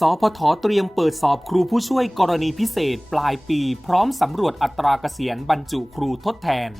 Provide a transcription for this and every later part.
สพทเตรียมเปิดสอบครูผู้ช่วยกรณีพิเศษปลายปี พร้อมสำรวจอัตราเกษียณบรรจุครูทดแทน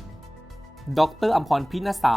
ดรอัมพรพินสา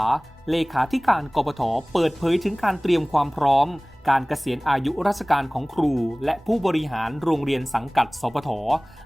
เลขาธิการกบทเปิดเผยถึงการเตรียมความพร้อม การเกษียณอายุราชการของครู และผู้บริหารโรงเรียนสังกัด สพท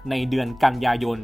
ในเดือนกันยายน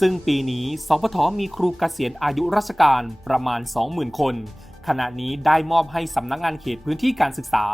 ซึ่งปีนี้ สพทมีครูเกษียณอายุราชการประมาณ 20,000 คนขณะนี้ได้มอบให้สำนักงานเขตพื้นที่การศึกษา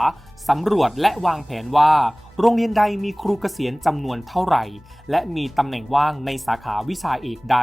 สำรวจและวางแผนว่า โรงเรียนใดมีครูเกษียณจำนวนเท่าไหร่ และมีตำแหน่งว่างในสาขาวิชาเอกใด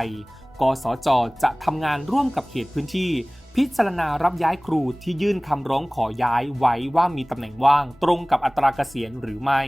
กสจจะทำงานร่วมกับเขตพื้นที่ พิจารณารับย้ายครูที่ยื่นคำร้องขอย้ายไว้ว่ามีตำแหน่งว่างตรงกับอัตราเกษียณหรือไม่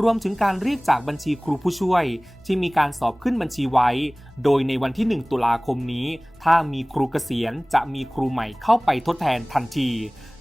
รวมถึงการเรียกจากบัญชีครูผู้ช่วย ที่มีการสอบขึ้นบัญชีไว้ โดยในวันที่ 1 ตุลาคมนี้ ถ้ามีครูเกษียณจะมีครูใหม่เข้าไปทดแทนทันที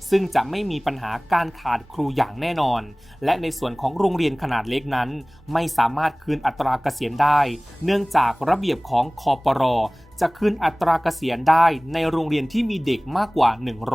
ซึ่งจะไม่มีปัญหาการขาดครูอย่างแน่นอน และในส่วนของโรงเรียนขนาดเล็กนั้น ไม่สามารถคืนอัตราเกษียณได้ เนื่องจากระเบียบของคอปรอจะคืนอัตราเกษียณได้ในโรงเรียนที่มีเด็กมากกว่า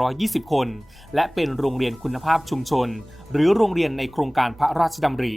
120 คน และเป็นโรงเรียนคุณภาพชุมชน หรือโรงเรียนในโครงการพระราชดำริ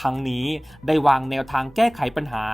ทั้งนี้ได้วางแนวทางแก้ไขปัญหา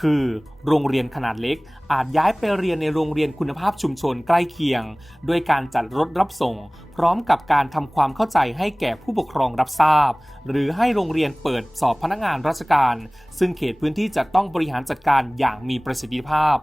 คือ โรงเรียนขนาดเล็ก อาจย้ายไปเรียนในโรงเรียนคุณภาพชุมชนใกล้เคียง ด้วยการจัดรถรับส่ง พร้อมกับการทำความเข้าใจให้แก่ผู้ปกครองรับทราบ หรือให้โรงเรียนเปิดสอบพนักงานราชการ ซึ่งเขตพื้นที่จะต้องบริหารจัดการอย่างมีประสิทธิภาพ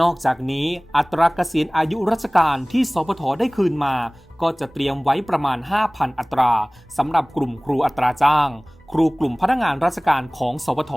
นอกจากนี้อัตราเกษียณอายุราชการที่สพทได้คืนมา ก็จะเตรียมไว้ประมาณ 5,000 อัตราสำหรับกลุ่มครูอัตราจ้าง ครูกลุ่มพนักงานราชการของสพท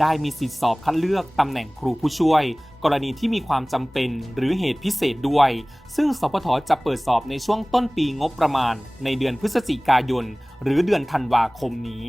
ได้มีสิทธิสอบคัดเลือกตำแหน่งครูผู้ช่วย กรณีที่มีความจำเป็นหรือเหตุพิเศษด้วย ซึ่งสพทจะเปิดสอบในช่วงต้นปีงบประมาณ ในเดือนพฤศจิกายน หรือเดือนธันวาคมนี้